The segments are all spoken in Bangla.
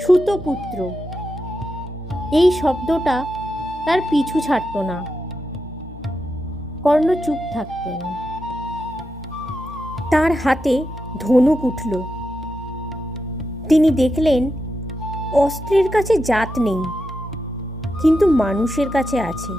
সুতপুত্র। এই শব্দটা তার পিছু ছাড়ত না। কর্ণ চুপ থাকতেন। তার হাতে ধনুক উঠল। তিনি দেখলেন, অস্ত্রের কাছে জাত নেই, কিন্তু মানুষের কাছে আছে।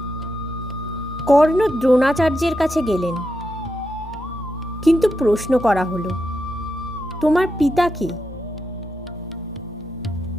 কর্ণ দ্রোণাচার্যের কাছে গেলেন। কিন্তু প্রশ্ন করা হলো, তোমার পিতা কে?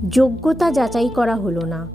যোগ্যতা যাচাই করা হলো না।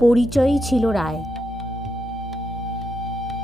পরিচয়ই ছিল রায়।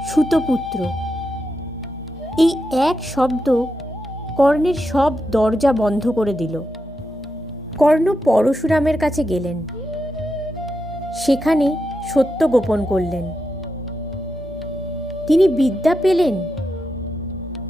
সুতপুত্র, এই এক শব্দ কর্ণের সব দরজা বন্ধ করে দিল। কর্ণ পরশুরামের কাছে গেলেন। সেখানে সত্য গোপন করলেন। তিনি বিদ্যা পেলেন,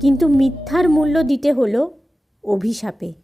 কিন্তু মিথ্যার মূল্য দিতে হলো অভিশাপে।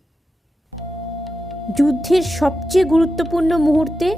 যুদ্ধের সবচেয়ে গুরুত্বপূর্ণ মুহূর্তে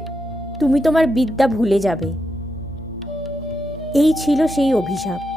তুমি তোমার বিদ্যা ভুলে যাবে। এই ছিল সেই অভিশাপ।